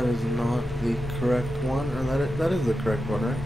that is not the correct one, or that is, that is the correct one, right?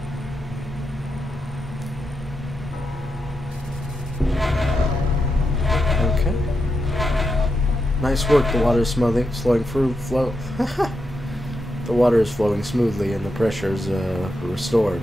Okay. Nice work. The water is smoothing, slowing through flow. the water is flowing smoothly, and the pressure is uh, restored.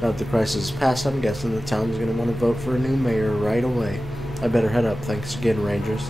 Now that the crisis is past, I'm guessing the town is going to want to vote for a new mayor right away. I better head up. Thanks again, Rangers.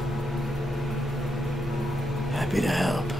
Happy to help.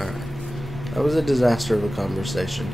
Alright. That was a disaster of a conversation.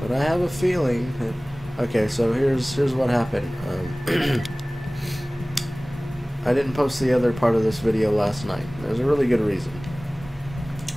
But I have a feeling that Okay, so here's here's what happened. Um, I didn't post the other part of this video last night. There's a really good reason.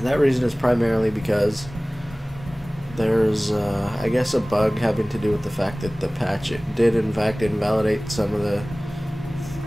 That reason is primarily because there's, uh, I guess, a bug having to do with the fact that the patch it did in fact invalidate some of the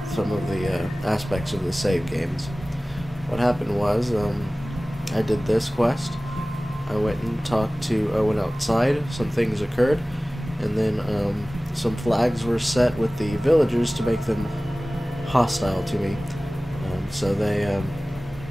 some of the uh, aspects of the save games. What happened was, um, I did this quest. I went and talked to, I went outside. Some things occurred and then um, some flags were set with the villagers to make them hostile to me. Um, so they um,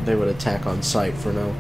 they would attack on sight for no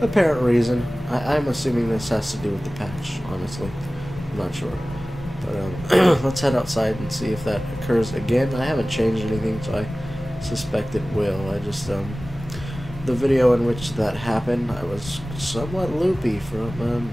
apparent reason. I, am assuming this has to do with the patch. Honestly, I'm not sure. But um, let's head outside and see if that occurs again. I haven't changed anything, so I suspect it will. I just um, the video in which that happened, I was somewhat loopy from um,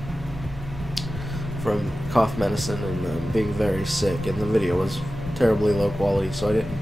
from cough medicine and um, being very sick, and the video was terribly low quality, so I didn't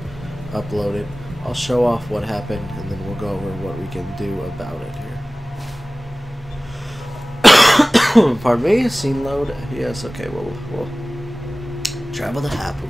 upload it. I'll show off what happened, and then we'll go over what we can do about it here. Pardon me, scene load. Yes, okay, we'll, we'll travel to Highpool.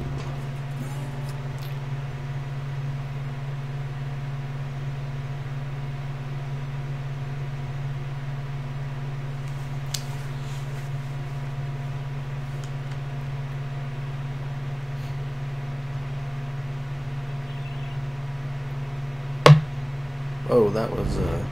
Oh, that was, uh,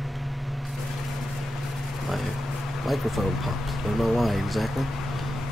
my microphone popped. Don't know why exactly,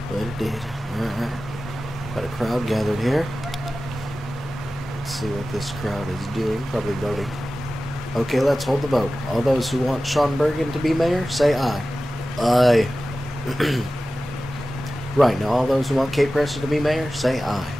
but it did. Alright. Got a crowd gathered here. Let's see what this crowd is doing. Probably voting. Okay, let's hold the vote. All those who want Sean Bergen to be mayor, say aye. Aye. right, now all those who want Kate Preston to be mayor, say aye.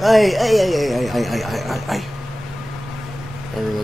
Aye, aye, aye, aye, aye, aye, aye, aye, aye.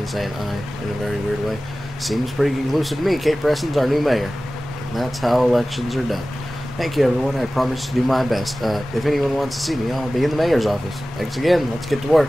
Saying aye in a very weird way. Seems pretty conclusive to me. Kate Preston's our new mayor. And that's how elections are done. Thank you, everyone. I promise to do my best. Uh, if anyone wants to see me, I'll be in the mayor's office. Thanks again. Let's get to work.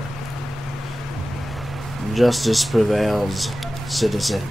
Justice prevails, citizen.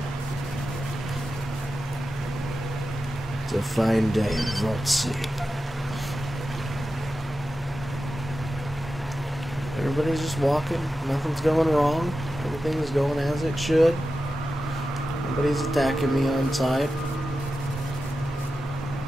It's a fine day in Vaultsea. Everybody's just walking. Nothing's going wrong. Everything's going as it should. Nobody's attacking me on sight.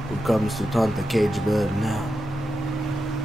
Who comes to taunt the cage bird now?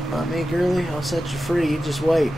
Not me, girly. I'll set you free. You just wait.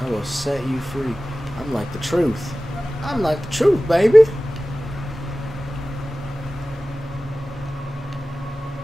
I will set you free. I'm like the truth. I'm like the truth, baby.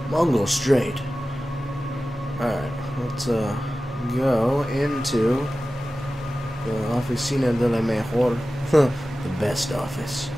Mongol straight. Alright, let's uh, go into the Oficina de la Mejor. the best office.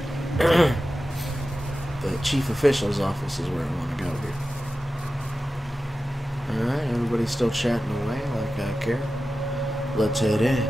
the chief official's office is where I want to go here. Alright, everybody's still chatting away like I care. Let's head in.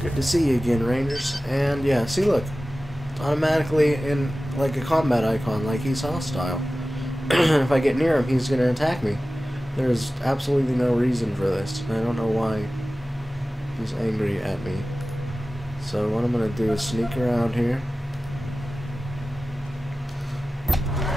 Good to see you again, Rangers. And yeah, see look. Automatically in like a combat icon, like he's hostile. if I get near him, he's gonna attack me. There's absolutely no reason for this. I don't know why he's angry at me. So what I'm going to do is sneak around here.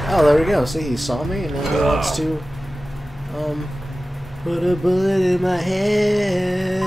Oh, there we go. See, he saw me, and now he wants to um, put a bullet in my head.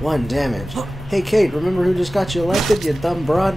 One damage. Hey, Kate, remember who just got you elected, you dumb broad?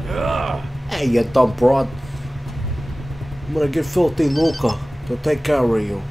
Hey, you dumb broad. I'm gonna get Filthy Luca to take care of you.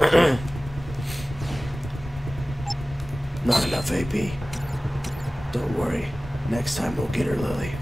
Not enough AP. Don't worry. Next time we'll get her, Lily.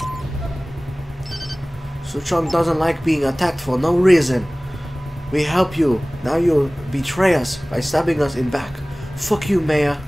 Suchong doesn't like being attacked for no reason. We help you. Now you betray us by stabbing us in back. Fuck you, Mayor.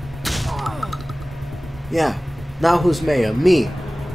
Yeah. Now who's mayor? Me.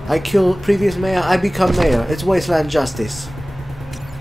I kill previous mayor, I become mayor. It's wasteland justice.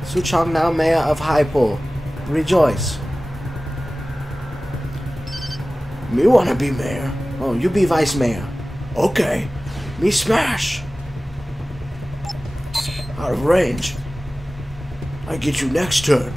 Suchong now mayor of Highpool. Rejoice. Me wanna be mayor. Oh, you be vice mayor. Okay. Me smash. Out of range. I get you next turn.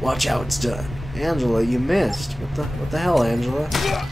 Watch how it's done. Angela, you missed. What the what the hell, Angela?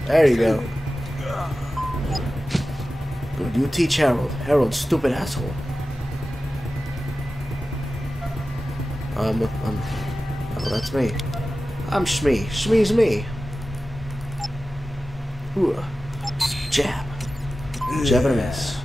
There you go. Good, you teach Harold. Harold, stupid asshole. Um, um, oh, that's me. I'm Shmee. Shmee's me. Ooh. Jab. Jab and a miss.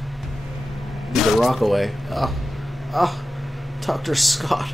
The rock away. Oh. Oh. Dr. Scott.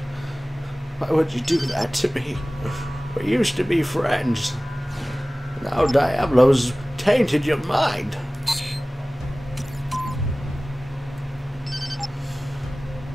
Why would you do that to me? We used to be friends. Now Diablo's tainted your mind.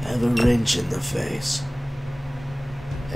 Have a wrench in the face.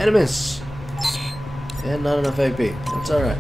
Enemies! And not enough AP. That's alright.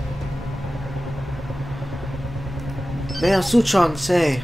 Mayor Suchong say,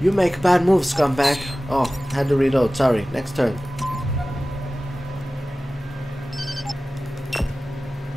you make bad moves, scumbag. Oh, had to reload. Sorry. Next turn.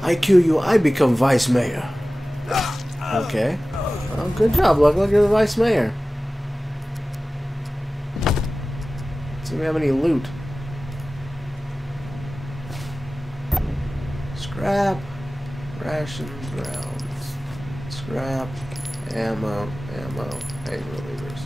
I kill you, I become vice mayor. Okay. Well, good job. Look, look at the vice mayor. See if we have any loot. Scrap, rations, rounds, scrap, ammo, ammo, pain relievers.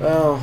Well,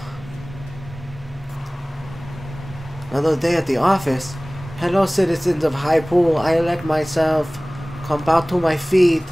another day at the office. Hello, citizens of Highpool. I elect myself. Come bow to my feet.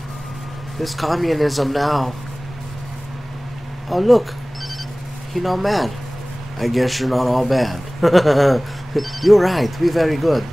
This communism now. Oh, look. He not mad. I guess you're not all bad. you're right. We're very good.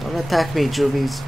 Don't attack me, Jubies.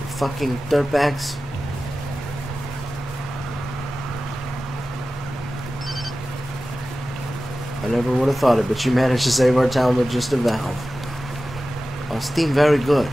You fucking dirtbags. I never would have thought it, but you managed to save our town with just a valve. Oh, Steam very good.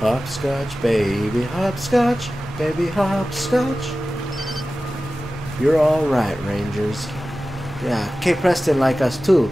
Hopscotch, baby, hopscotch, baby, hopscotch. You're alright, Rangers. Yeah, Kate Preston like us too.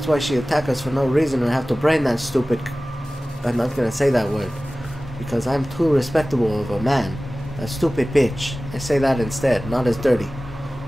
That's why she attack us for no reason and have to brain that stupid... I'm not gonna say that word. Because I'm too respectable of a man. That stupid bitch. I say that instead, not as dirty.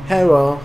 Hello.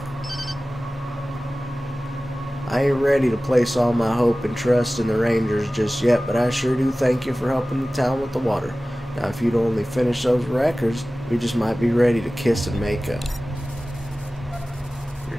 I ain't ready to place all my hope and trust in the Rangers just yet, but I sure do thank you for helping the town with the water. Now, if you'd only finish those records, we just might be ready to kiss and make up.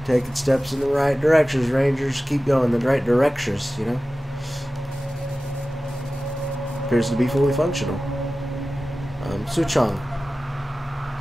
Taking steps in the right directions, Rangers. Keep going the right directions, you know? Appears to be fully functional. Um, Suchong.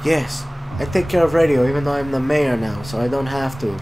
Yes, I take care of radio even though I'm the mayor now, so I don't have to.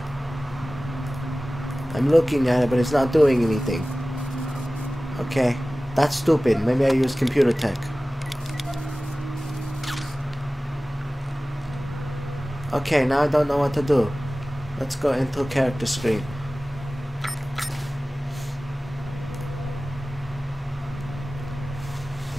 I'm looking at it, but it's not doing anything. Okay, that's stupid. Maybe I use computer tech. Okay, now I don't know what to do. Let's go into character screen.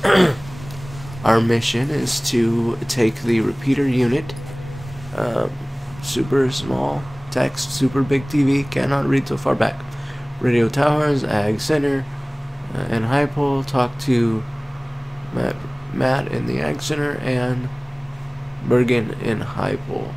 Our mission is to take the repeater unit, uh, super small text, super big TV, cannot read so far back. Radio towers, ag center, uh, and pole. Talk to Matt, Matt in the ag center and Bergen in pole.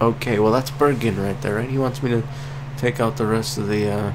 Okay, well that's Bergen right there, right? He wants me to take out the rest of the uh,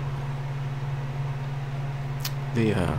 the uh,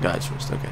guys first. Okay.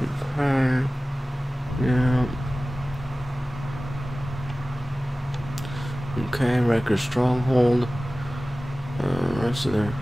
okay. Yeah. Okay, Wrecker Stronghold. Uh, rest of their.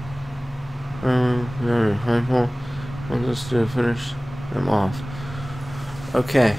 Uh, yeah, high. Once this to finish, I'm off. Okay.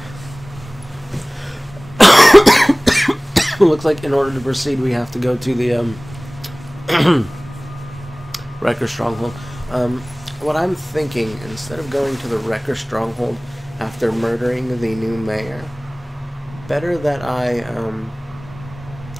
Looks like in order to proceed, we have to go to the um, Wrecker Stronghold. Um, what I'm thinking, instead of going to the Wrecker Stronghold after murdering the new mayor, better that I, um,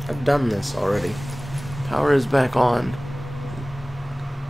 I've done this already. Power is back on.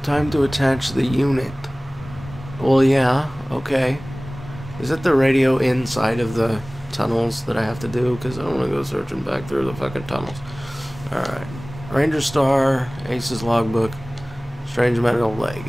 Time to attach the unit. Well, yeah, okay. Is it the radio inside of the tunnels that I have to do? Because I don't want to go searching back through the fucking tunnels. Alright. Ranger Star, Ace's Logbook, Strange Metal Leg.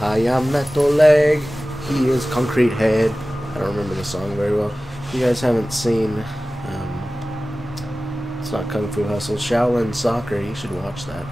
I am Metal Leg, he is Concrete Head. I don't remember the song very well. If you guys haven't seen, um, it's not Kung Fu Hustle, Shaolin Soccer, you should watch that.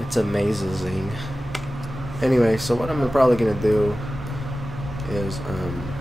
It's amazing. Anyway, so what I'm probably going to do is, um,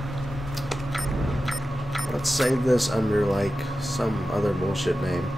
let's save this under, like, some other bullshit name.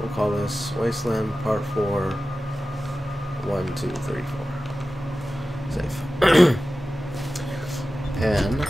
We'll call this Wasteland Part 4, 1, 2, 3, 4. Save. and,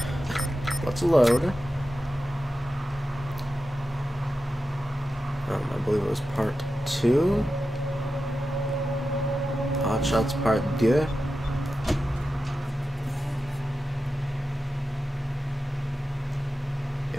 let's load. Um, I believe it was Part 2. Hot Shots Part 2.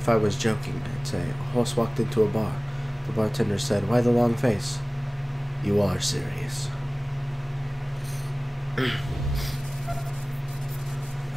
If I was joking, I'd say, a horse walked into a bar. The bartender said, Why the long face? You are serious. that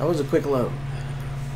was a quick load.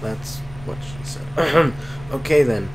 That's what she said. okay then.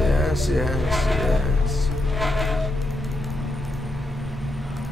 Yes, yes, yes.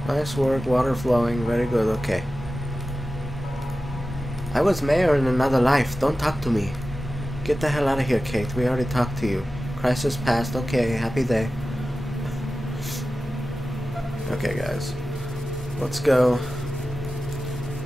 Nice work, water flowing, very good, okay. I was mayor in another life. Don't talk to me. Get the hell out of here, Kate. We already talked to you. Crisis passed. Okay, happy day. Okay, guys. Let's go.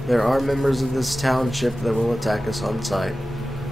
There are members of this township that will attack us on sight.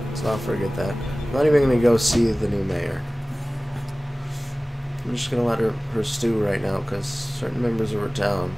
Let's not forget that. I'm not even going to go see the new mayor. I'm just going to let her, her stew right now because certain members of her town,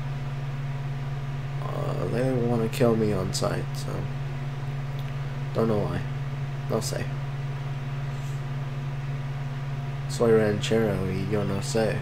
uh, they want to kill me on sight, so... Don't know why. No say. Soy ranchero y yo no sé.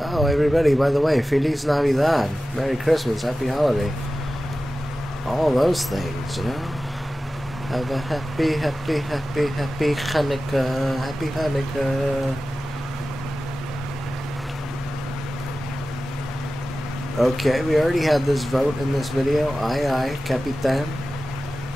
Oh, everybody, by the way, Feliz Navidad. Merry Christmas, Happy Holiday. All those things, you know? Have a happy, happy, happy, happy Hanukkah. Happy Hanukkah. Okay, we already had this vote in this video. Aye, aye, Capitan.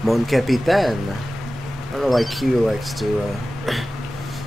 Mon Capitan. I don't know why Q likes to uh,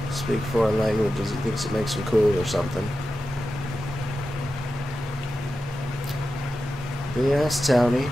speak foreign languages. He thinks it makes him cool or something. Yes, Townie.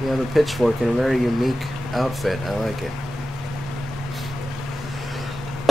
You have a pitchfork in a very unique outfit. I like it.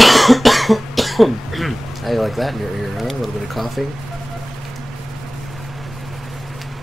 How you like that in your ear, huh? A little bit of coughing.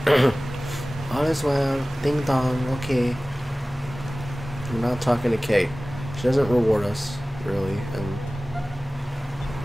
All is well. Ding dong. Okay. I'm not talking to Kate. She doesn't reward us, really. And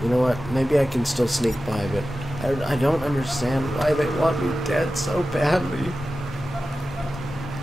you know what? Maybe I can still sneak by, but I, I don't understand why they want me dead so badly.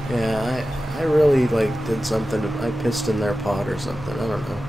Yeah, I I really like did something. I pissed in their pot or something. I don't know.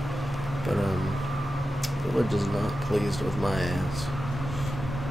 But um, village is not pleased with my ass.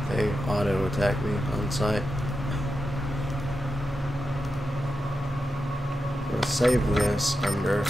They auto attack me on sight. We'll save this under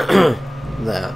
that.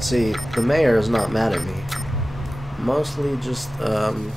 See, the mayor is not mad at me. Mostly just, um,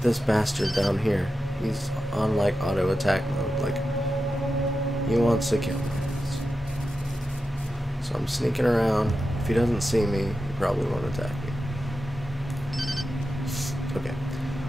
this bastard down here. He's on, like, auto attack mode. Like, he wants to kill me. So I'm sneaking around. If he doesn't see me, he probably won't attack me. Okay.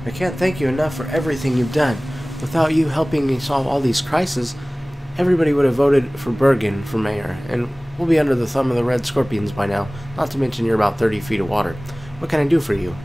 I can't thank you enough for everything you've done. Without you helping me solve all these crises, everybody would have voted for Bergen for mayor, and we'll be under the thumb of the Red Scorpions by now, not to mention you're about 30 feet of water. What can I do for you?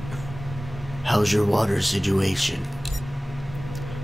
How's your water situation?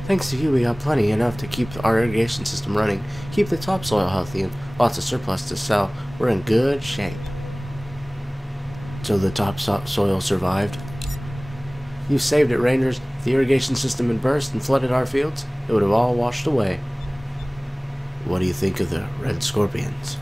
Thanks to you, we got plenty, enough to keep our irrigation system running, keep the topsoil healthy, and lots of surplus to sell. We're in good shape. So the topsoil survived? You saved it, Rangers. If the irrigation system had burst and flooded our fields, it would have all washed away. What do you think of the Red Scorpions?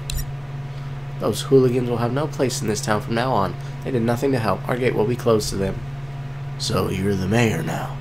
Those hooligans will have no place in this town from now on. They did nothing to help. Our gate will be closed to them. So you're the mayor now.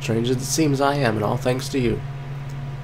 Strange as it seems, I am, and all thanks to you.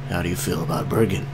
How do you feel about Bergen?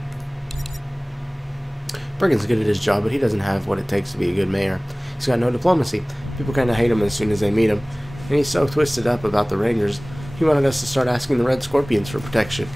Bergen's good at his job, but he doesn't have what it takes to be a good mayor. He's got no diplomacy. People kind of hate him as soon as they meet him. And he's so twisted up about the Rangers, he wanted us to start asking the Red Scorpions for protection.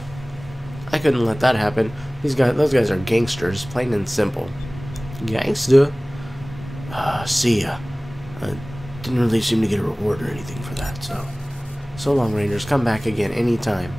I couldn't let that happen. These guys, those guys are gangsters, plain and simple. Gangster? Uh, see ya. I didn't really seem to get a reward or anything for that, so... So long, Rangers. Come back again anytime.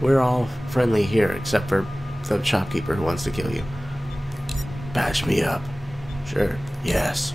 We're all friendly here, except for the shopkeeper who wants to kill you. Bash me up. Sure. Yes.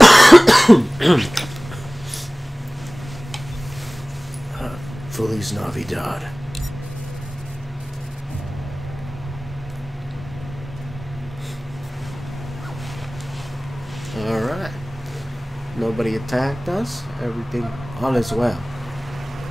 uh, Feliz Navidad. Alright. Nobody attacked us. Everything, all is well.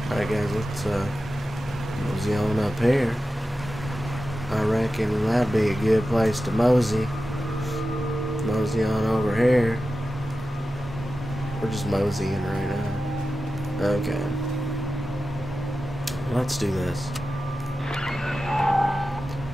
Alright guys, let's uh, mosey on up here. I reckon that'd be a good place to mosey. Mosey on over here. We're just moseying right now. Okay. Let's do this.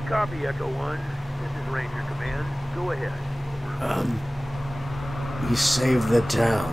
Copy, Echo 1. This is Ranger Command. Go ahead. Um, we saved the town.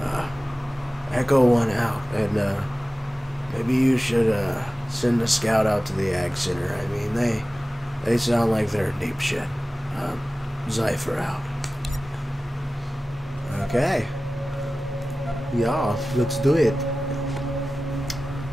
Uh, Echo 1 out, and uh, maybe you should uh, send a scout out to the Ag Center. I mean, they they sound like they're deep shit. Um, Zypher out. Okay. Yeah, let's do it.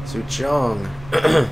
Suchong.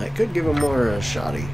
I could give him more uh, shoddy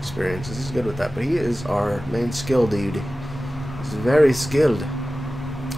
experiences. He's good with that, but he is our main skill dude. He's very skilled.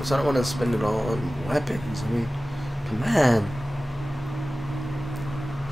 So I don't want to spend it all on weapons. I mean, come on.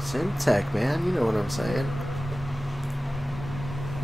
Syntech, man. You know what I'm saying.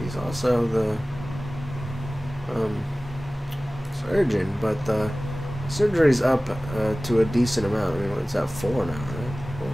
He's also the um, surgeon, but uh, surgery's up uh, to a decent amount. I mean, it's at four now, right? Four.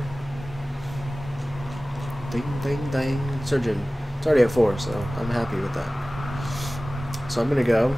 Ding, ding, ding. Surgeon. It's already at four, so I'm happy with that. So I'm gonna go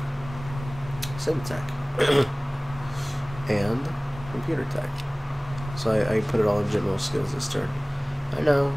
Syntech and computer tech. So I, I put it all in general skills this turn. I know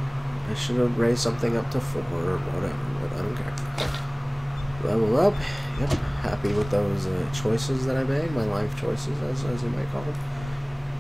I should have raised something up to four or whatever, but I don't care. Level up. Yep, happy with those uh, choices that I made, my life choices, as, as you might call them.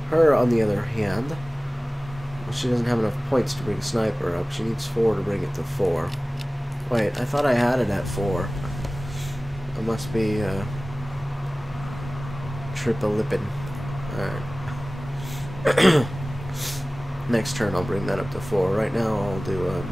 Her, on the other hand, she doesn't have enough points to bring Sniper up. She needs four to bring it to four. Wait, I thought I had it at four. I must be uh, triple lippin. Alright. Next turn I'll bring that up to four. Right now I'll do um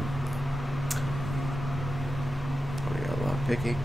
what do we got lock picking.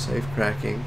Safe cracking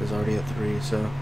is already at three, so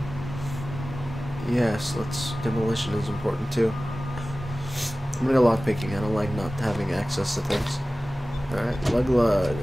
yes, let's demolition is important too. I'm gonna go lock picking. I don't like not having access to things. Alright, lug lug.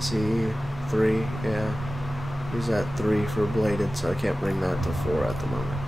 See, three, yeah. He's at three for bladed, so I can't bring that to four at the moment.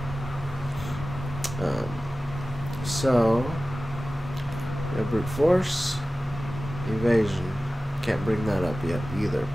Um, so, we have brute force, evasion. Can't bring that up yet either.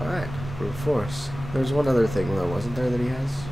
Alright, brute force. There's one other thing though, wasn't there, that he has?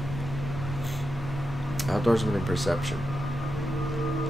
Outdoorsman and perception.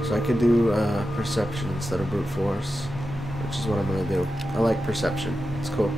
So I could do uh, perception instead of brute force, which is what I'm going to do. I like perception. It's cool.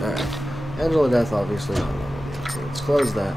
Alright. Angel of Death, obviously not level yet, so let's close that.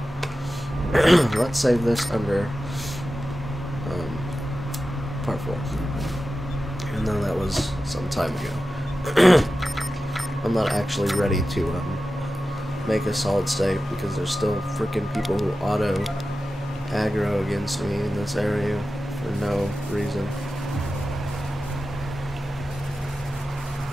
let's save this under um, part 4. Even though that was some time ago. I'm not actually ready to um, make a solid state because there's still freaking people who auto aggro against me in this area for no reason.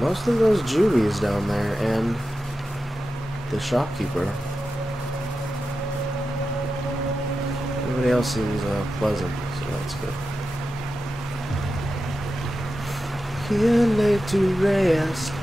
Mostly those juvies down there and the shopkeeper. Everybody else seems uh, pleasant, so that's good. Here late to rest. I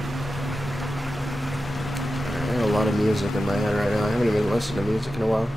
have a lot of music in my head right now. I haven't even listened to music in a while.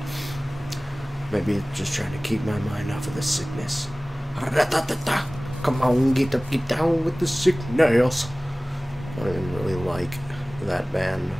Maybe it's just trying to keep my mind off of the sickness. Come on, get up, get down with the sickness. I don't even really like that band.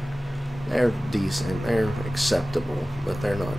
They're decent, they're acceptable, but they're not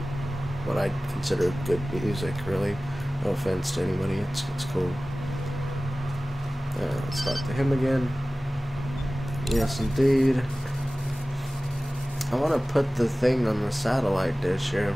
what I'd consider good music, really. No offense to anybody, it's, it's cool. Uh, let's talk to him again. Yes, indeed. I want to put the thing on the satellite dish here.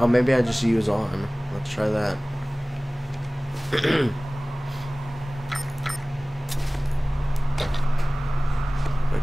Oh, maybe I just use on. Let's try that.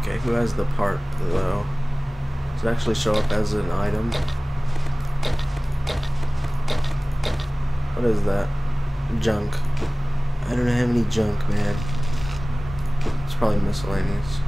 okay, who has the part, though? Does it actually show up as an item? What is that? Junk. I don't have any junk, man. It's probably miscellaneous.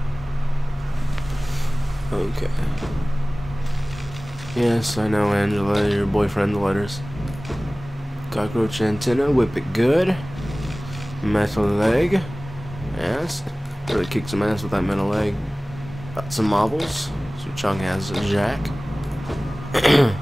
Okay. Yes, I know, Angela, your boyfriend, the letters. Cockroach antenna, whip it good. Metal leg. Yes. Really kick some ass with that metal leg. Got some marbles. Suchong has a jack.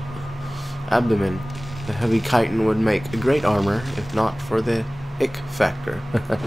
Abdomen. The heavy chitin would make a great armor, if not for the ick factor.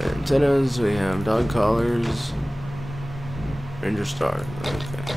antennas, we have dog collars. Ranger Star. Okay.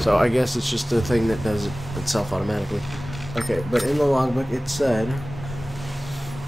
So I guess it's just a thing that does it itself automatically. Okay, but in the logbook it said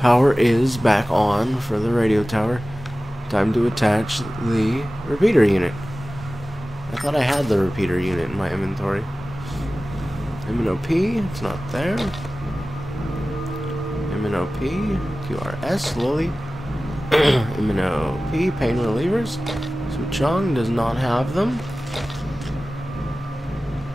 power is back on for the radio tower. Time to attach the repeater unit. I thought I had the repeater unit in my inventory. MNOP, it's not there. MNOP, QRS, Lily. MNOP, pain relievers. Suchong does not have them.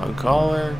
On caller.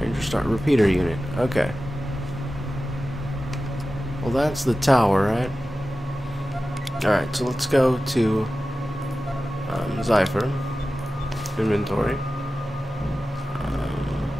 Ranger start repeater unit. Okay. Well, that's the tower, right? Alright, so let's go to um, Zypher. Inventory. Um,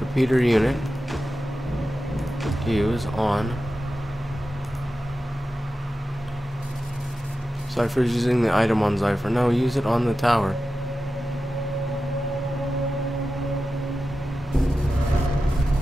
repeater unit. Use on Zypher's using the item on Zypher. No, use it on the tower.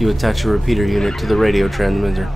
You attach a repeater unit to the radio transmitter.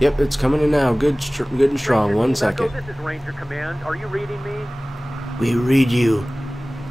Yep, it's coming in now. Good, good and strong. One second. This is Ranger Command. Are you reading me? We read you.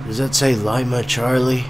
Does that say Lima Charlie?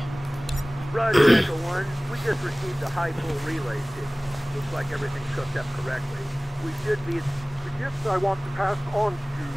Roger, Echo One. We just received a Highpool relay signal. Looks like everything's hooked up correctly. We should be. The gifts I want to pass on to you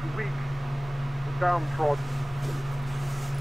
the weak, the downtrodden,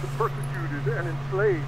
the persecuted and enslaved.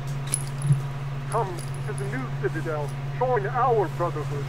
Come to the new citadel, join our brotherhood,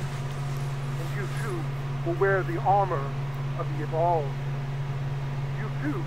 and you too will wear the armor of the evolved. You too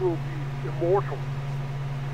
will be immortal,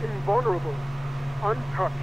invulnerable, untouched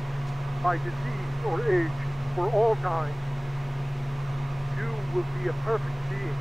by disease or age for all time. You will be a perfect being,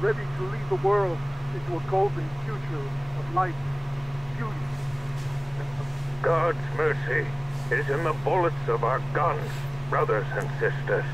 ready to lead the world into a golden future of light, beauty, God's mercy is in the bullets of our guns, brothers and sisters.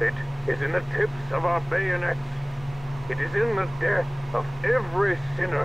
It is in the tips of our bayonets. It is in the death of every sinner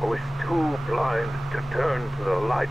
who is too blind to turn to the light.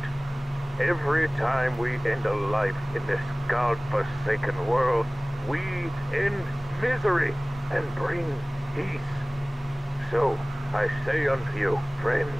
Every time we end a life in this God-forsaken world, we end misery and bring peace. So, I say unto you, friends,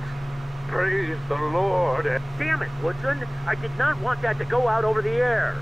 praise the Lord. Damn it, Woodson! I did not want that to go out over the air.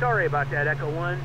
Sorry about that, Echo One.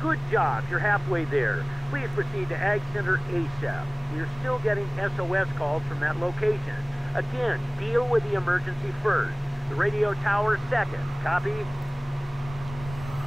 Good job. You're halfway there. Please proceed to Ag Center ASAP. We're still getting SOS calls from that location. Again, deal with the emergency first. The radio tower second. Copy?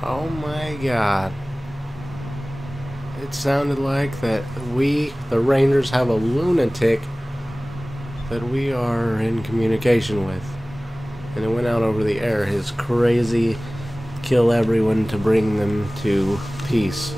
Oh my god. It sounded like that we, the Rangers, have a lunatic that we are in communication with. And it went out over the air, his crazy kill everyone to bring them to peace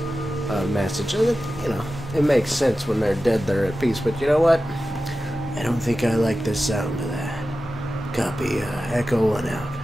uh, message. And you know, it makes sense when they're dead they're at peace, but you know what? I don't think I like the sound of that. Copy, uh, Echo 1 out.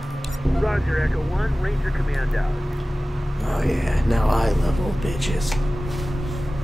Roger, Echo One. Ranger Command out. Oh yeah, now I love old bitches.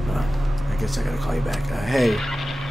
Uh, I guess I gotta call you back. Uh, hey,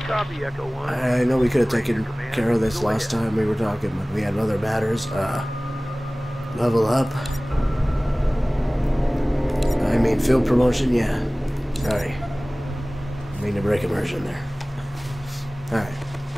Copy, Echo 1. I know we could have taken care of this last time we were talking, but we had other matters. Uh, level up. I mean, field promotion, yeah. Sorry. I mean to break immersion there. Alright.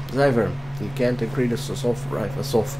Zypher, you can't increase assault rifle, assault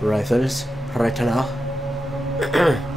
rifles right now.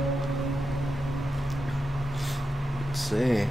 Let's see.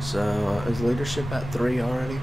So, uh, is leadership at 3 already?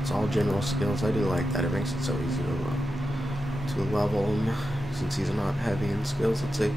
It's all general skills. I do like that. It makes it so easy to, uh, to level him since he's not heavy in skills. Let's see.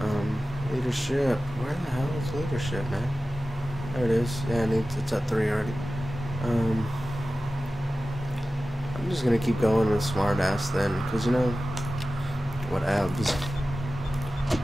Um, leadership. Where the hell is leadership, man? There it is. Yeah, it's, at 3 already. Um, I'm just gonna keep going with smartass then, because you know, what abs.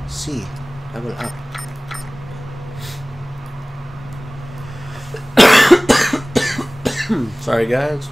C. Level up. Sorry, guys.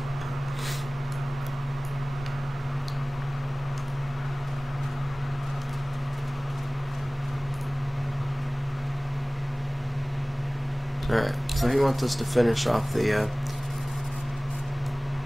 Alright, so he wants us to finish off the, uh,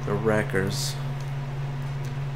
the wreckers.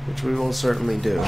Which we will certainly do.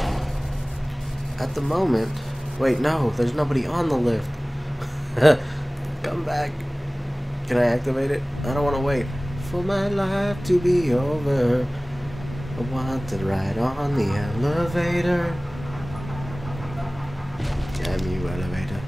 At the moment... Wait, no, there's nobody on the lift. Come back. Can I activate it? I don't want to wait. For my life to be over, I want to ride on the elevator. Damn you, elevator.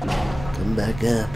Come back up.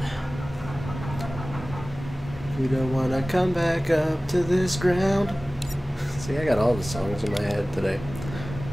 We don't want to come back up to this ground. See, I got all the songs in my head today.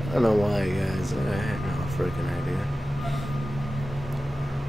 I don't know why, guys. I had no freaking idea.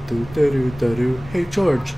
Do do do do. Hey, George.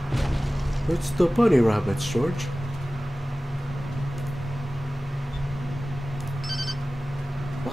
What's the bunny rabbits, George?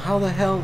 How the hell?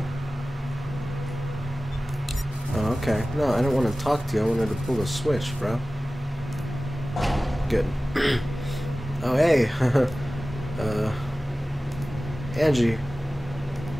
Oh, okay. No, I don't want to talk to you. I wanted to pull the switch, bro. Good. oh, hey. uh, Angie.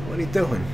What are you doing?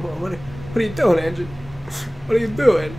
What, what, what are you doing, Angie? What are you doing?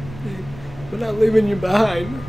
We're not leaving you behind.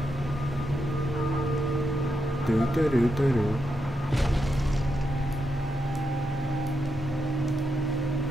Do do do do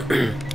do.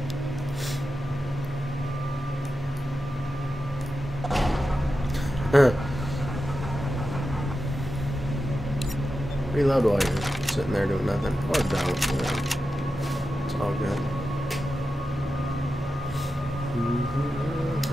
Reload while you're sitting there doing nothing. Or don't. Yeah. It's all good.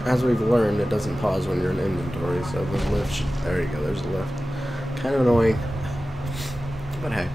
As we've learned, it doesn't pause when you're in inventory, so the lift should, There you go, there's a lift. Kind of annoying. But hey,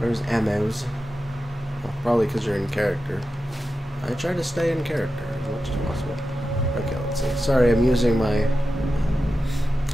there's MOs. Well, probably because you're in character. I try to stay in character as much as possible. Okay, let's see. Sorry, I'm using my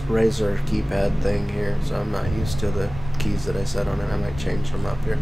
Razer keypad thing here, so I'm not used to the keys that I set on it. I might change them up here.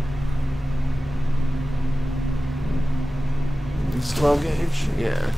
It's 12 gauge? Yeah.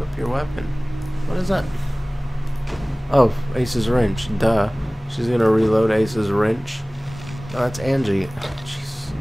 Equip your weapon. What is that? Oh, Ace's wrench. Duh. She's gonna reload Ace's wrench. Oh, that's Angie. Jeez.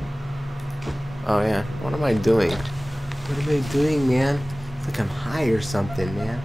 Oh, yeah. What am I doing? What am I doing, man? It's like I'm high or something, man.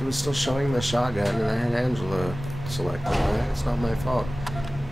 It was still showing the shotgun, and I had Angela selected. It's not my fault.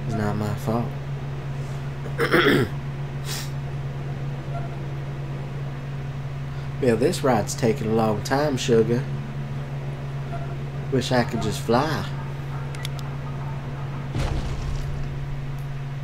It's not my fault. yeah, this ride's taking a long time, sugar. Wish I could just fly.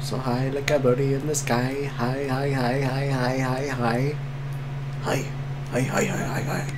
So high like a birdie in the sky. High, high, high, high, high, high. High, high, high, high, high, high.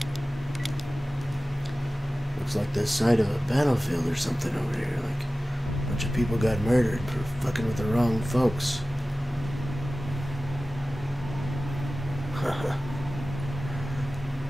Looks like the side of a battlefield or something over here. Like a bunch of people got murdered for fucking with the wrong folks.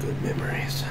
Good memories.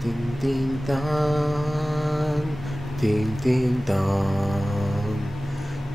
Ding ding dong, ding ding dong,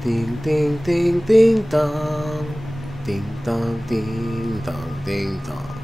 ding ding ding ding dong, ding dong ding dong ding dong.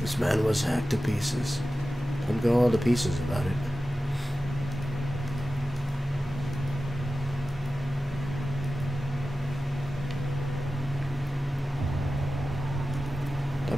This man was hacked to pieces. Don't go all to pieces about it.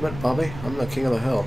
It, Bobby, I'm the king of the hill.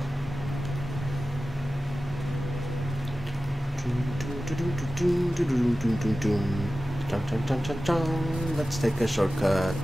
Let's take a shortcut.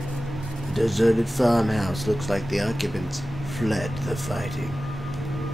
Deserted farmhouse. Looks like the occupants fled the fighting.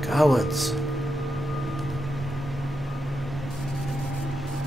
Cowards.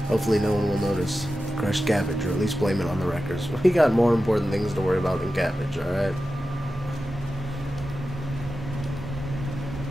Hopefully no one will notice crushed cabbage, or at least blame it on the wreckers. We got more important things to worry about than cabbage, alright?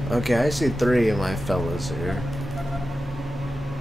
Okay, I see three of my fellas here.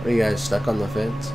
Are you guys stuck on the fence?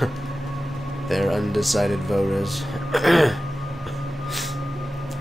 They're undecided voters. A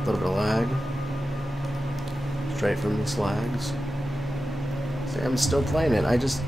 little bit of lag. Straight from the slags. See, I'm still playing it. I just...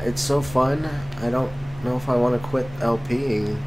It's so fun. I don't know if I want to quit LPing.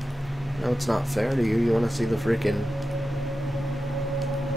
No, it's not fair to you. You want to see the freaking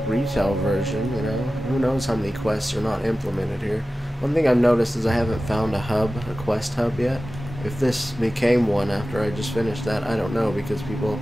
retail version, you know? Who knows how many quests are not implemented here. One thing I've noticed is I haven't found a hub, a quest hub yet. If this became one after I just finished that, I don't know, because people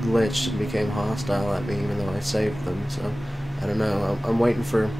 glitched and became hostile at me even though I saved them, so I don't know. I'm, I'm waiting for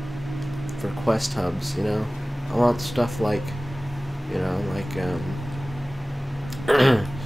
for quest hubs, you know? I want stuff like, you know, like, um...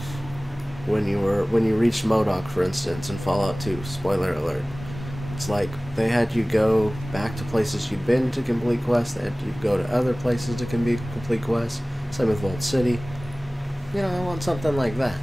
when you were when you reached Modoc, for instance, in Fallout 2. Spoiler alert. It's like they had you go back to places you'd been to complete quests. They had you go to other places to complete quests. Same with Vault City. You know, I want something like that.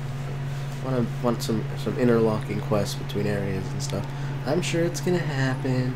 I want to want some some interlocking quests between areas and stuff. I'm sure it's gonna happen.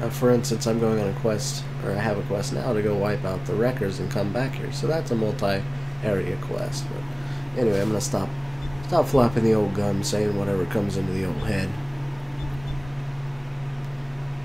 Uh, for instance, I'm going on a quest, or I have a quest now to go wipe out the wreckers and come back here. So that's a multi-area quest. But anyway, I'm gonna stop Stop flapping the old gum, saying whatever comes into the old head.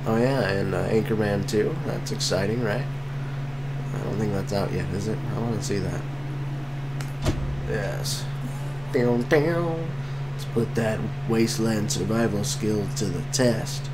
Oh yeah, and uh, Anchorman 2. That's exciting, right? I don't think that's out yet, is it? I want to see that. Yes. Down, down. Let's put that wasteland survival skill to the test.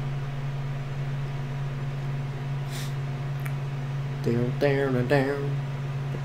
Down, down, down.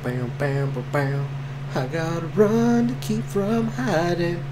Bam, bam, bam, bam. I gotta run to keep from hiding.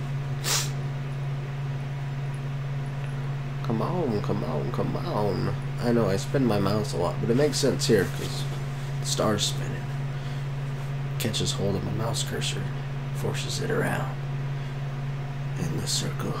come on, come on, come on. I know I spin my mouse a lot, but it makes sense here because the star's spinning. Catches hold of my mouse cursor, forces it around in the circle.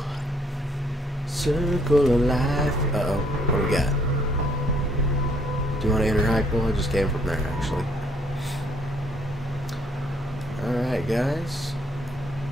Circle of life. Uh oh, what do we got? Do you want to enter Highpool? I just came from there, actually. Alright, guys.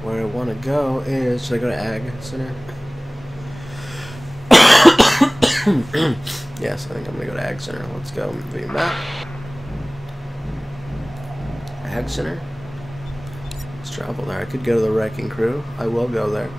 Where I want to go is... Should I go to Ag Center? yes, I think I'm to go to Ag Center. Let's go. View map. Ag Center. Let's travel there. I could go to the Wrecking Crew. I will go there.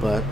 But...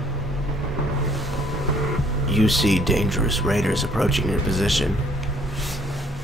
You see dangerous raiders approaching your position.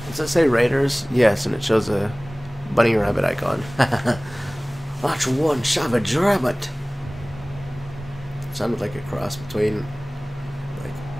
Does it say Raiders? Yes, and it shows a bunny rabbit icon. Watch one savage rabbit. Sounded like a cross between,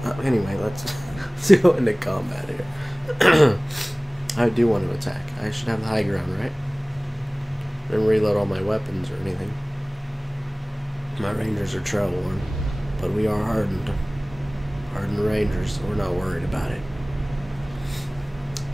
uh, anyway, let's, let's go into combat here. I do want to attack. I should have the high ground, right? Didn't reload all my weapons or anything. My rangers are trail worn, but we are hardened. Hardened rangers, so we're not worried about it.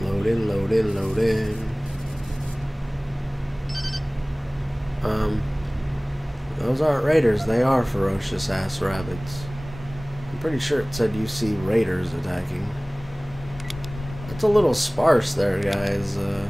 Load in, load in, load in. Um, those aren't raiders. They are ferocious ass rabbits. I'm pretty sure it said you see raiders attacking. It's a little sparse there, guys. Uh,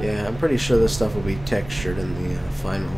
yeah, I'm pretty sure this stuff will be textured in the uh, final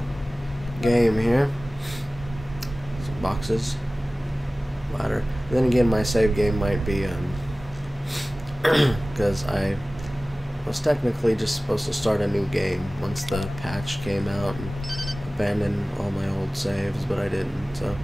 game here. Some boxes. Ladder. Then again, my save game might be um, because I was technically just supposed to start a new game once the patch came out and abandon all my old saves, but I didn't. So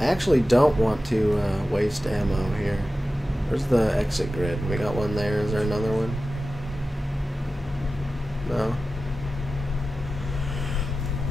I actually don't want to uh, waste ammo here. Where's the exit grid? We got one there. Is there another one? No.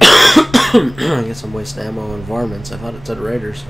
I guess I'm wasting ammo on varmints. I thought it said raiders.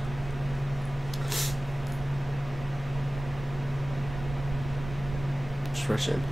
expression.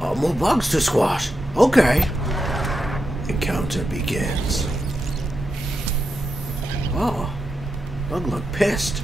Oh, more bugs to squash. Okay. Encounter begins. Oh, bug look pissed.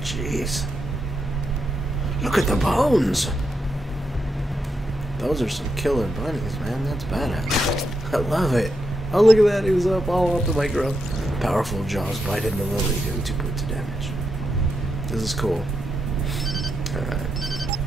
Jeez. Look at the bones! Those are some killer bunnies, man. That's badass. I love it. Oh, look at that. He was up all up to my. Powerful jaws bite into Lily, doing two points of damage. This is cool. Alright.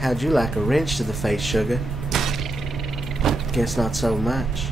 How'd you like a wrench to the face, sugar? Guess not so much.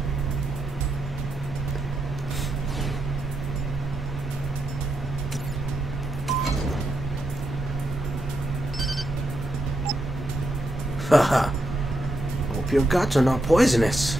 Haha. Hope your guts are not poisonous.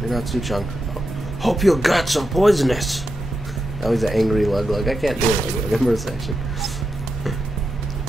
You're not Suchong. Hope your guts are poisonous. That was an angry lug lug. I can't do it like impersonation.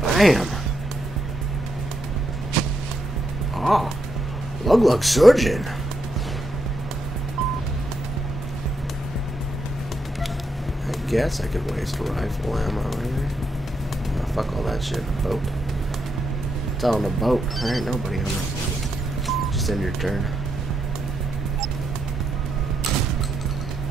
Bam. Ah. Lug lug surgeon. I guess I could waste rifle ammo. Right? Oh, fuck all that shit. Boat. It's on a boat. There ain't nobody on it. Just end your turn.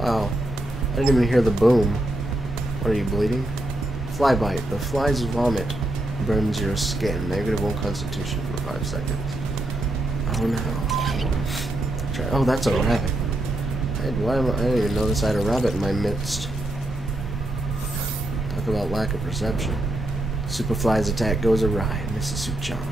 Wow. I didn't even hear the boom. What are you bleeding? Fly bite. The fly's vomit burns your skin. Negative one constitution for five seconds. Oh no. Oh, that's a rabbit. I, why I didn't even notice I had a rabbit in my midst. Talk about lack of perception. Superfly's attack goes awry, Mrs. Suchong.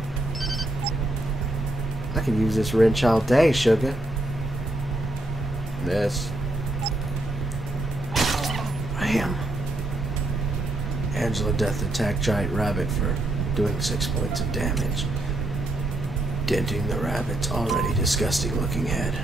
I can use this wrench all day, sugar. Miss. Bam. Angela Death attacked Giant Rabbit for doing six points of damage. Denting the rabbit's already disgusting looking head.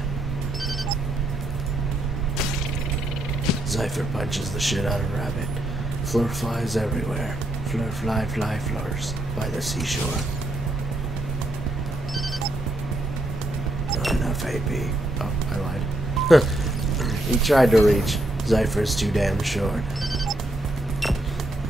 Zypher punches the shit out of Rabbit. Fleur flies everywhere. Fleur fly fly fleurs by the seashore. Not enough AP. Oh, I lied. he tried to reach. Zypher's too damn short.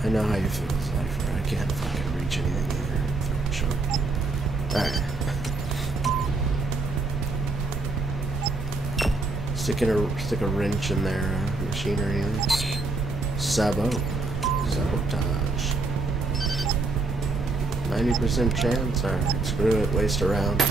I know how you feel, Zypher. I can't fucking reach anything either. Fucking short. Alright. Sticking a stick a wrench in their uh, machinery. Sabo. Sabotage. 90% chance? Alright, screw it, waste a round.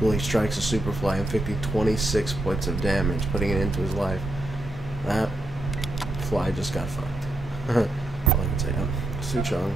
Willie strikes a superfly, inflicting 26 points of damage, putting it into his life. That fly just got fucked. All I can say. Um, oh, Suchong.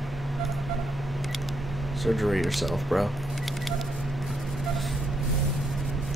Surgery yourself, bro.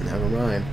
Never mind.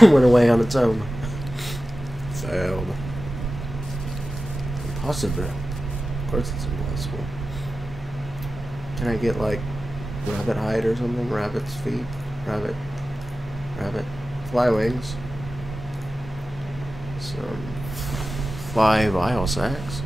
Went away on its own. Failed. Impossible. Of course it's impossible. Can I get like rabbit hide or something? Rabbit's feet? Rabbit. Rabbit. Fly wings. Some fly vial sacks.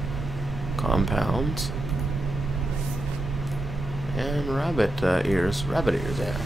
Compounds. And rabbit uh, ears. Rabbit ears, yeah.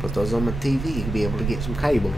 Put those on the TV to be able to get some cable.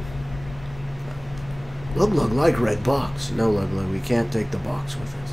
Lug Lug like red box. No, Lug Lug, we can't take the box with us.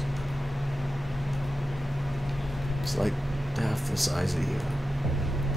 It's like half the size of you.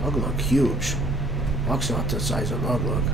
Lug Lug huge. Box not the size of Lug Lug.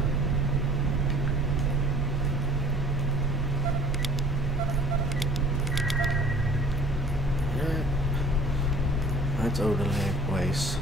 That's Odelay place.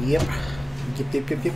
Yep. Yep, yep, yep, yep.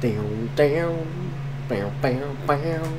Down, down. Bow, bow, bow.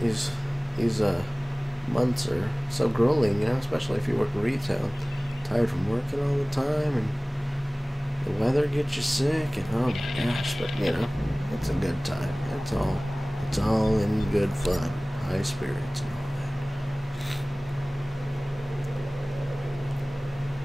these these uh months are so grueling, you know, especially if you work retail. Tired from working all the time and the weather gets you sick and oh my gosh, but you know, it's a good time. It's all it's all in good fun. High spirits and all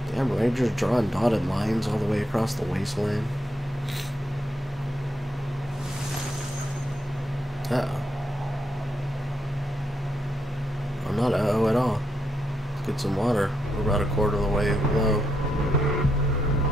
that. Damn Rangers drawing dotted lines all the way across the wasteland. Uh oh. I'm not uh-oh at all. Let's get some water. We're about a quarter of the way below.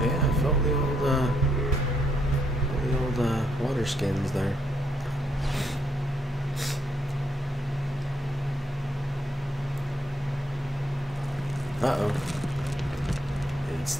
Yeah, I felt the old, uh, the old, uh, water skins there.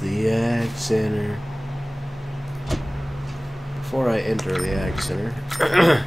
The Ag Center. Before I enter the Ag Center,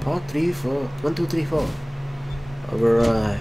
Paul three four one two three four. Override.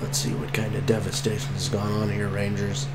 Let's see what kind of devastation has gone on here, Rangers.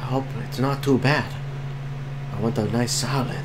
I hope it's not too bad. Want a nice salad.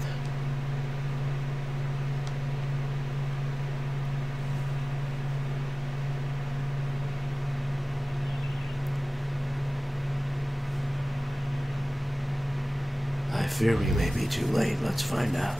I fear we may be too late. Let's find out.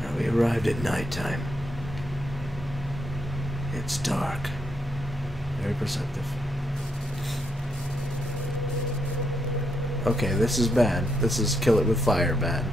Now we arrived at nighttime. It's dark. Very perceptive. Okay, this is bad. This is kill it with fire bad.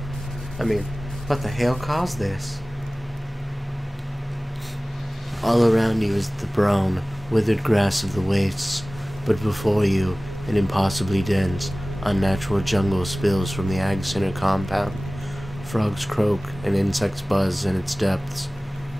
I mean, what the hell caused this? All around you is the brown, withered grass of the wastes, but before you, an impossibly dense, unnatural jungle spills from the Ag Center compound. Frogs croak and insects buzz in its depths.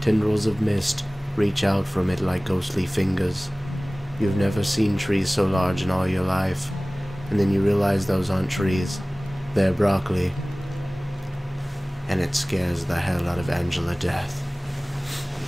Tendrils of mist reach out from it like ghostly fingers. You've never seen trees so large in all your life, and then you realize those aren't trees. They're broccoli. And it scares the hell out of Angela Death.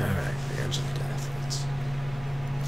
Alright, Angela Death. Let's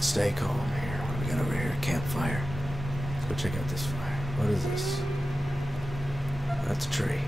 stay calm here. What do we got over here? Campfire. Let's go check out this fire. What is this? That's a tree.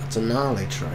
That's a gnarly tree.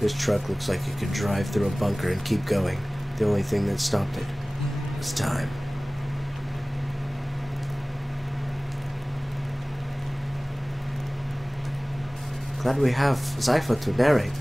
This truck looks like it could drive through a bunker and keep going. The only thing that stopped it was time. Glad we have Zypher to narrate.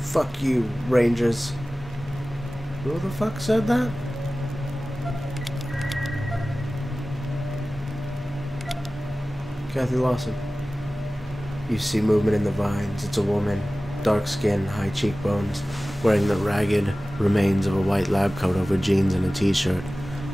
Fuck you, Rangers. Who the fuck said that? Kathy Lawson. You see movement in the vines. It's a woman. Dark skin, high cheekbones, wearing the ragged remains of a white lab coat over jeans and a t-shirt.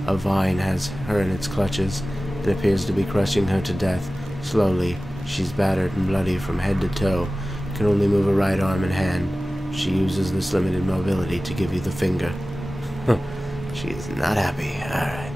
A vine has her in its clutches. It appears to be crushing her to death. Slowly, she's battered and bloody from head to toe. Can only move her right arm and hand. She uses this limited mobility to give you the finger. she is not happy. Alright.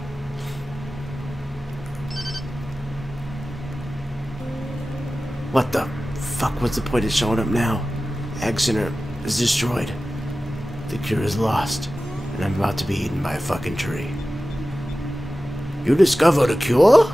What the fuck was the point of showing up now? Ag Center is destroyed. The cure is lost, and I'm about to be eaten by a fucking tree. You discovered a cure?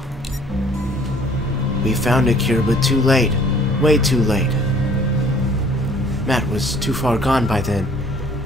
We found a cure, but too late. Way too late. Matt was too far gone by then.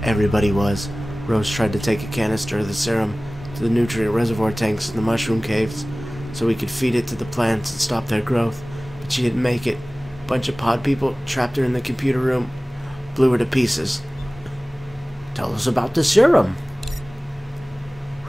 Everybody was. Rose tried to take a canister of the serum to the nutrient reservoir tanks in the mushroom caves so we could feed it to the plants and stop their growth, but she didn't make it. Bunch of pod people trapped her in the computer room, blew her to pieces. Tell us about the serum.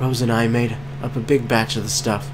Rose and I made up a big batch of the stuff.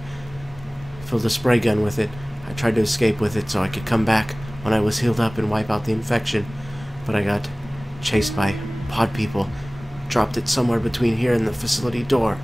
Filled a spray gun with it. I tried to escape with it so I could come back when I was healed up and wipe out the infection. But I got chased by pod people. Dropped it somewhere between here and the facility door.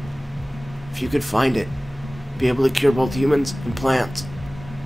If you could find it, be able to cure both humans and plants.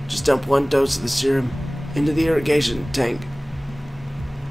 Just dump one dose of the serum into the irrigation tank.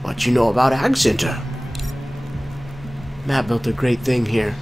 What you know about Ag Center? Matt built a great thing here.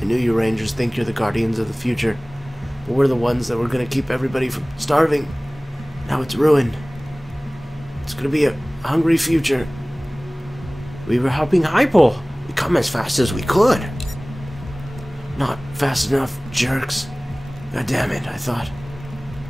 I knew you Rangers think you're the guardians of the future, but we're the ones that were gonna keep everybody from starving. Now it's ruined. It's gonna be a hungry future. We were helping Highpool. We come as fast as we could. Not fast enough, jerks. God damn it, I thought.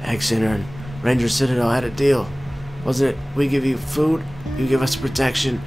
Ag Center and Ranger Citadel had a deal. Wasn't it? We give you food, you give us protection.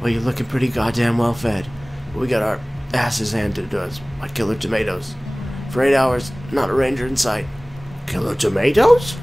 Well, you're looking pretty goddamn well fed. We got our asses handed to us by killer tomatoes. For eight hours, not a ranger in sight. Killer tomatoes?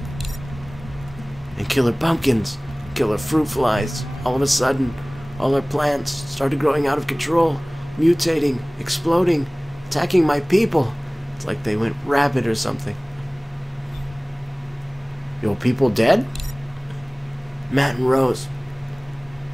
And killer pumpkins, killer fruit flies. All of a sudden, all our plants started growing out of control, mutating, exploding, attacking my people. It's like they went rabid or something. Your people dead? Matt and Rose.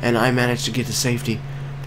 And I managed to get to safety.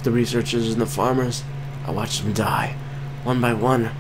The researchers and the farmers, I watched them die, one by one,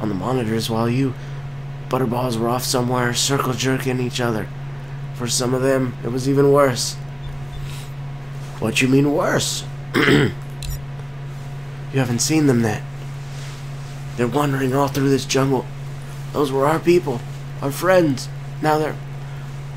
on the monitors while you butterballs were off somewhere circle jerking each other. For some of them, it was even worse. What you mean worse? you haven't seen them then. They're wandering all through this jungle. Those were our people, our friends. Now they're,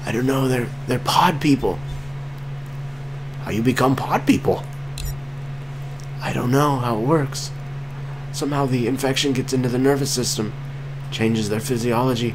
I don't know, they're they're pod people. How you become pod people? I don't know how it works. Somehow the infection gets into the nervous system, changes their physiology,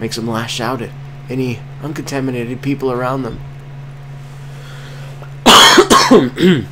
makes them lash out at any uncontaminated people around them.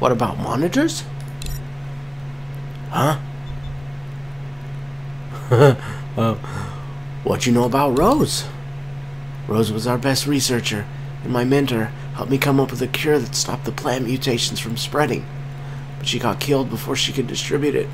what about monitors? Huh? what you know about Rose? Rose was our best researcher, and my mentor helped me come up with a cure that stopped the plant mutations from spreading. But she got killed before she could distribute it.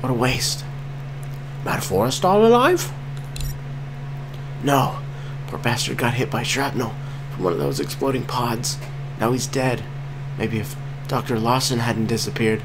What a waste. Matt Forrestal alive? No. Poor bastard got hit by shrapnel from one of those exploding pods. Now he's dead. Maybe if Dr. Lawson hadn't disappeared,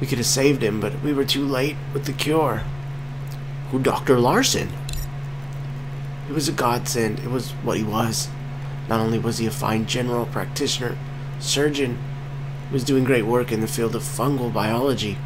we could have saved him, but we were too late with the cure. Who Dr. Larson? He was a godsend. It was what he was. Not only was he a fine general practitioner, surgeon, he was doing great work in the field of fungal biology.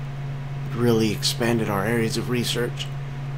It really expanded our areas of research.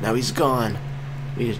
Now he's gone. We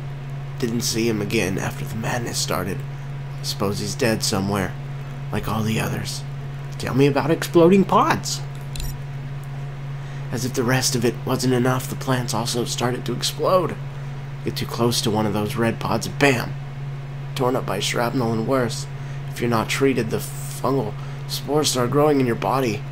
didn't see him again after the madness started. I suppose he's dead somewhere, like all the others. Tell me about exploding pods. As if the rest of it wasn't enough, the plants also started to explode. Get too close to one of those red pods, bam! Torn up by shrapnel and worse. If you're not treated, the fungal spores start growing in your body.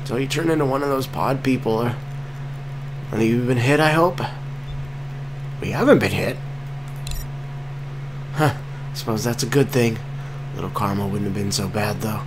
Until you turn into one of those pod people. Uh, or, and you've been hit, I hope? We haven't been hit. Huh. Suppose that's a good thing. Little karma wouldn't have been so bad, though.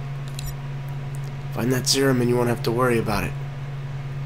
Find that serum and you won't have to worry about it.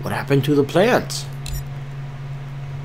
What happened to the plants?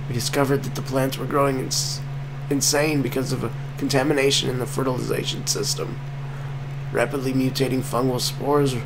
We discovered that the plants were growing ins insane because of a contamination in the fertilization system. Rapidly mutating fungal spores.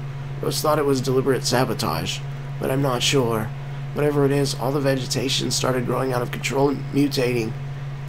Rose thought it was deliberate sabotage, but I'm not sure. Whatever it is, all the vegetation started growing out of control and mutating.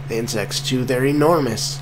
The insects, too, they're enormous.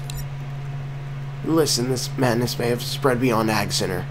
Listen, this madness may have spread beyond Ag Center.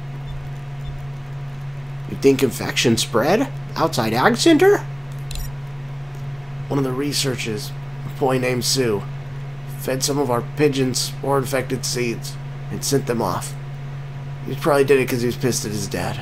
You think infection spread? Outside Ag Center? One of the researchers, a boy named Sue, fed some of our pigeons spore-infected seeds and sent them off. He probably did it because he was pissed at his dad.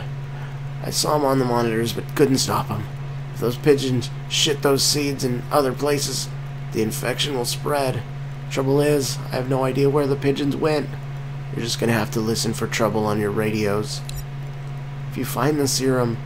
I saw him on the monitors, but couldn't stop him. If those pigeons shit those seeds in other places, the infection will spread. Trouble is, I have no idea where the pigeons went. You're just gonna have to listen for trouble on your radios. If you find the serum,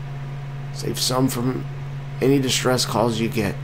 save some from any distress calls you get.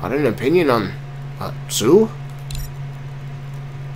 Got an opinion on uh, Sue?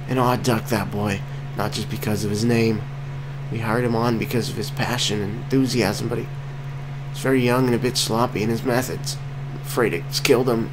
An odd duck, that boy. Not just because of his name. We hired him on because of his passion and enthusiasm, but he, he's very young and a bit sloppy in his methods. I'm afraid it's killed him.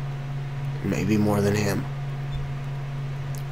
Maybe more than him.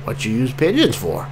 What you use pigeons for?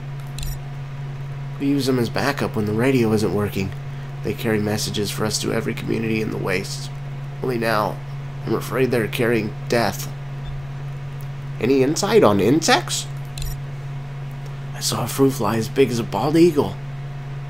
We use them as backup when the radio isn't working. They carry messages for us to every community in the Wastes. Only now, I'm afraid they're carrying death. Any insight on insects? I saw a fruit fly as big as a bald eagle.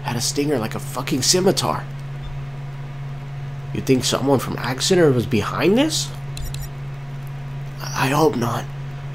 Had a stinger like a fucking scimitar. You think someone from Ag Center was behind this? I hope not.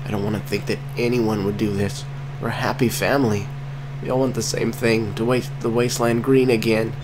I don't want to think that anyone would do this. We're a happy family. We all want the same thing, to waste the wasteland green again.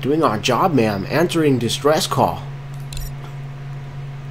Doing our job, ma'am. Answering distress call.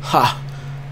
Ha!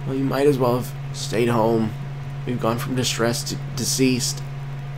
Well, you might as well have stayed home. We've gone from distressed to deceased.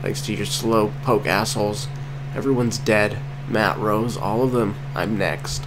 Thanks to your slow poke assholes. Everyone's dead. Matt Rose, all of them. I'm next.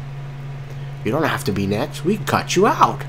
You don't have to be next. We cut you out.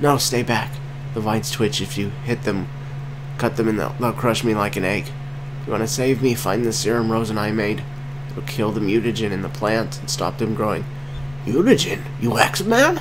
No, stay back. The vines twitch if you hit them. Cut them and they'll, they'll crush me like an egg. You want to save me? Find the serum Rose and I made. It'll kill the mutagen in the plant and stop them growing. Mutagen? You X-Man?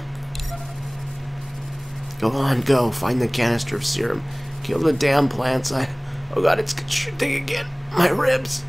Go on, go. Find the canister of serum. Kill the damn plants. I... Oh god, it's shooting again. My ribs.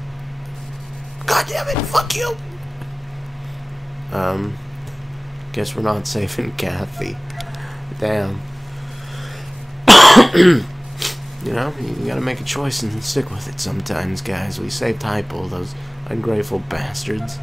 God damn it! Fuck you! Um, guess we're not saving Kathy. Damn. you know, you gotta make a choice and stick with it sometimes, guys. We saved Highpool, those ungrateful bastards.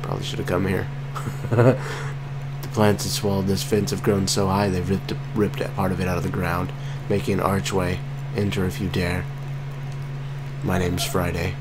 Probably should have come here. plants that swallowed this fence have grown so high they've ripped, ripped part of it out of the ground, making an archway. Enter if you dare. My name's Friday.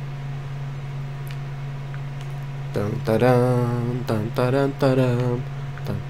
Dun da dun da da dun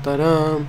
da.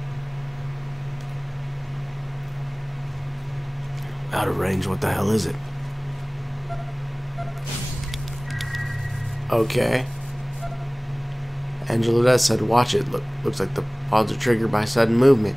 Out of range, what the hell is it? Okay. Angela said, watch it. Look, looks like the pods are triggered by sudden movement.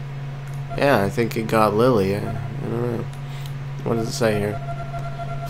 Yeah, I think it got Lily. I, I don't know. What does it say here?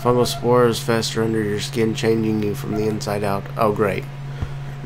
Fungal spores fester under your skin, changing you from the inside out. Oh, great.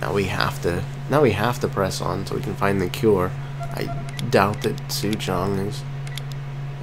Now we have to. Now we have to press on so we can find the cure. I doubt that Suchong is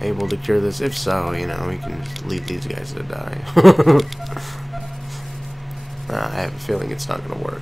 able to cure this. If so, you know, we can just leave these guys to die. I have a feeling it's not going to work.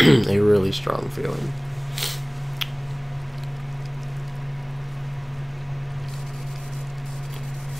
a really strong feeling.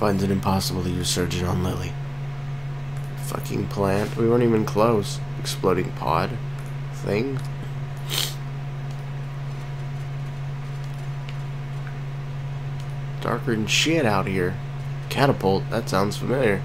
Finds it impossible to use Surgeon on Lily. Fucking plant. We weren't even close. Exploding pod. Thing. Darker than shit out here. Catapult. That sounds familiar.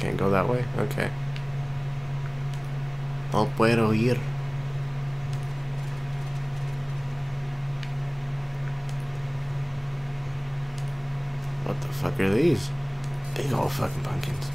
Can't go that way? Okay. Puedo ir. Fuck are these? Big old fucking pumpkins.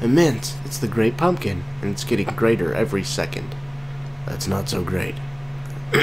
Immense! It's the Great Pumpkin, and it's getting greater every second. That's not so great.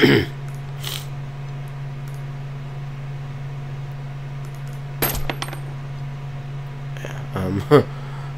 um, I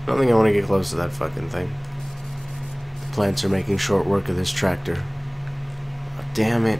don't think I want to get close to that fucking thing. The plants are making short work of this tractor. Oh, damn it.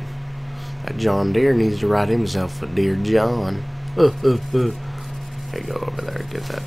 That John Deere needs to write himself a Dear John. Okay, go over there and get that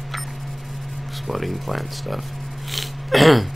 exploding plant stuff.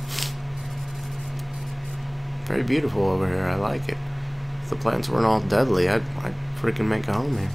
Very beautiful over here. I like it. If the plants weren't all deadly, I'd, I'd freaking make a home here.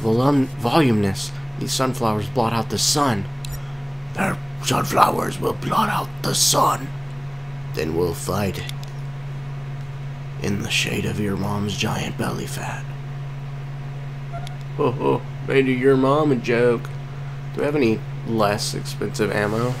Volum voluminous. These sunflowers blot out the sun. Their sunflowers will blot out the sun. Then we'll fight in the shade of your mom's giant belly fat. Oh, oh, made your mom a joke. Do we have any less expensive ammo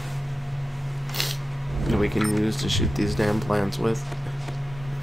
that we can use to shoot these damn plants with?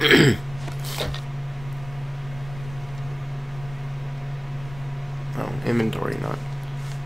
oh, inventory, not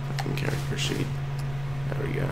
fucking character sheet. There we go.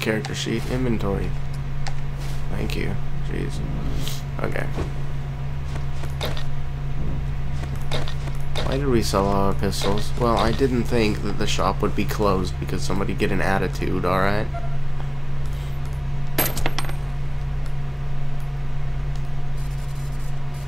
Character sheet, inventory. Thank you. Jeez. Okay. Why did we sell all our pistols? Well, I didn't think that the shop would be closed because somebody get an attitude, alright?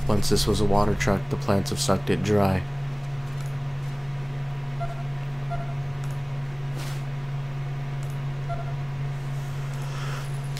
Once this was a water truck, the plants have sucked it dry.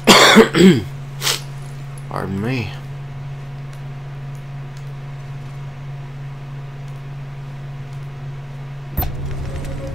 Pardon me.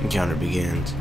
Encounter begins.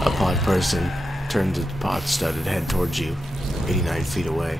A pod person turns its pod-studded head towards you, 89 feet away.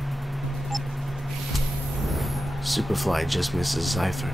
Superfly just misses Zypher.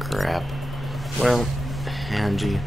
Crap. Well, Angie.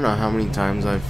Don't know how many times I've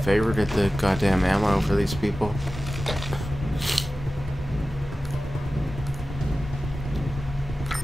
favorited the goddamn ammo for these people.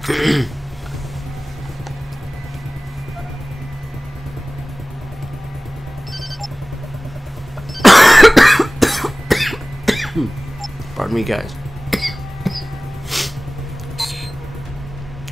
Pardon me, guys.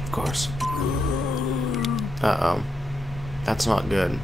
Of course. Uh-oh. That's not good.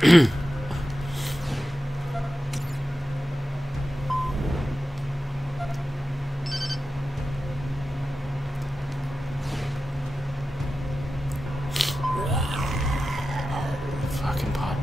Fucking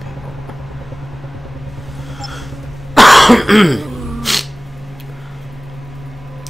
people.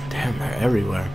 Damn, they're everywhere.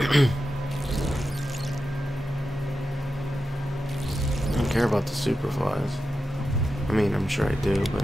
I don't care about the superflies. I mean, I'm sure I do, but...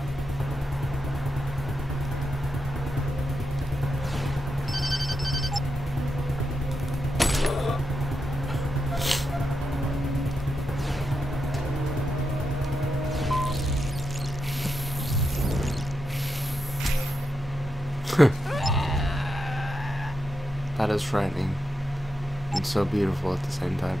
so beautiful at the same time.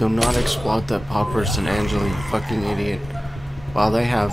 Do not exploit that pod person, Angela, you fucking idiot. While they have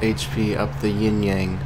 HP up the yin yang.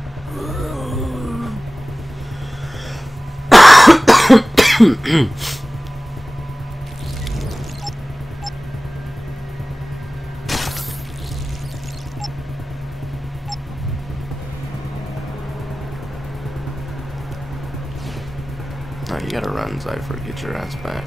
No, you gotta run, Zypher. Get your ass back.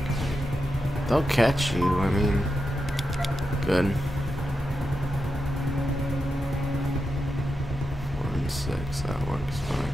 They'll catch you, I mean... Good. Four and six, that works fine.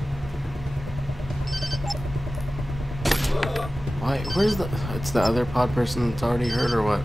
Why, where's the... It's the other pod person that's already hurt, or what?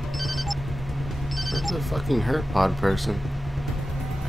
Where's the fucking hurt pod person?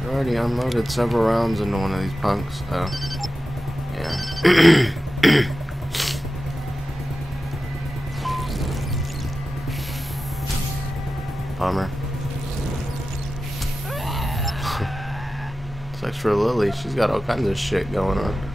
I already unloaded several rounds into one of these punks, so... Yeah. She's got all kinds of shit going on.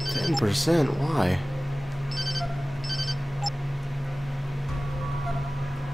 10%? Why?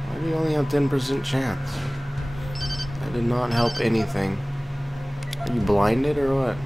Why do you only have 10% chance? That did not help anything. Are you blinded or what?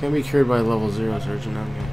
Can't be cured by level 0 surgeon. Okay.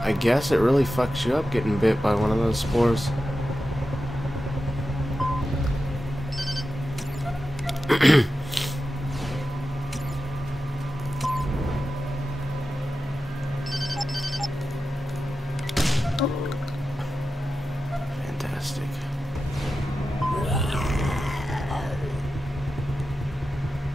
I guess it really fucks you up getting bit by one of those spores.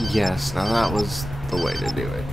Yes, now that was the way to do it.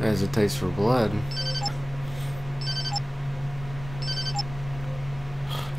As a taste for blood.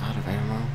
Out of ammo.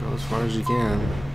Go as far as you can.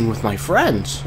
With my friends.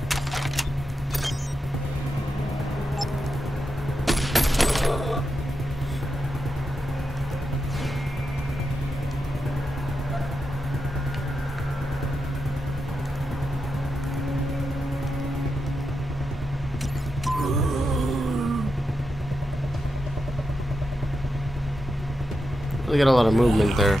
Movement there.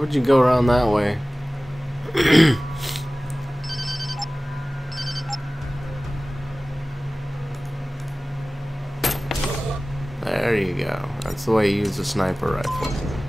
Would you go around that way? there you go. That's the way you use a sniper rifle.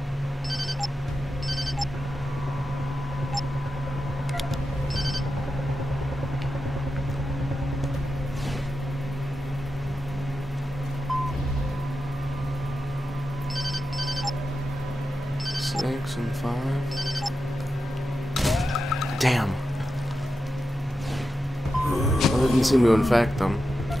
Infect them. Um,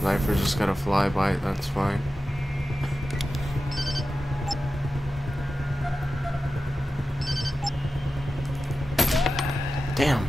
Viper just got a fly bite, that's fine. Damn.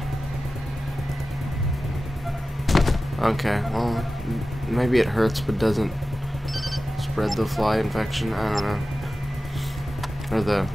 Okay, well, maybe it hurts but doesn't spread the fly infection. I don't know. Or the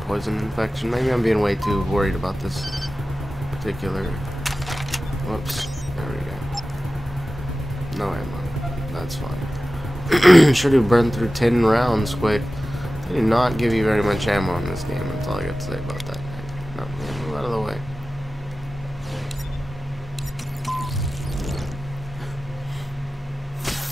poison infection. Maybe I'm being way too worried about this particular. Whoops. Fine. Should have burned through 10 rounds quick. They did not give you very much ammo in this game. That's all I got to say about that. No, yeah, move out of the way.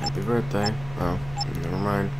Happy birthday. Oh, never mind.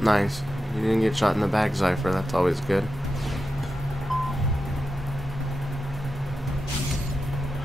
Nice. You didn't get shot in the back, Zypher. That's always good.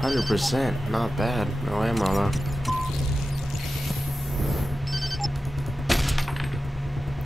Hundred percent, not bad. No ammo though.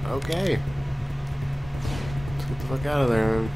Okay. Let's get the fuck out of there.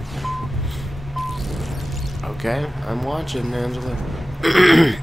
Okay, I'm watching, Angela.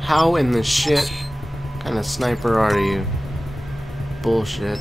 How in the shit kind of sniper are you? Bullshit.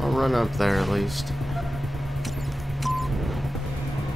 I'll run up there at least.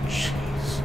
Jeez.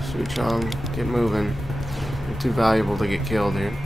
Suchong, get moving. You're too valuable to get killed here.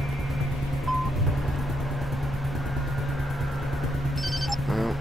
Well.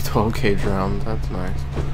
Twelve gauge rounds, that's nice.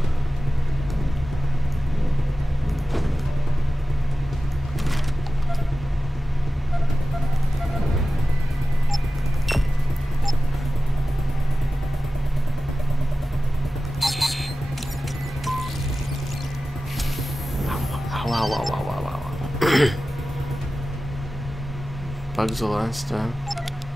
Ow. The last time.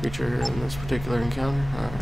creature in this particular encounter? Alright.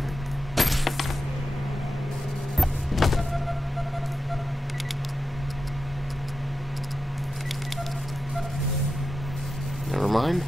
Never mind.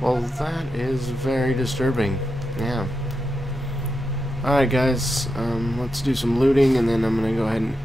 Well, that is very disturbing. Yeah. Alright guys, um, let's do some looting and then I'm going to go ahead and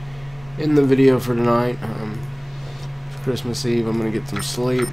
end the video for tonight. Um, Christmas Eve, I'm going to get some sleep.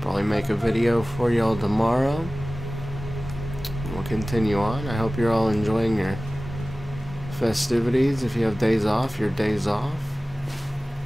Probably make a video for y'all tomorrow. We'll continue on. I hope you're all enjoying your festivities. If you have days off, your days off.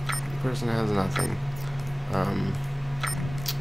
The person has nothing. Um,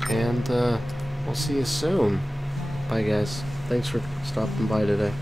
and uh, we'll see you soon. Bye guys. Thanks for stopping by today.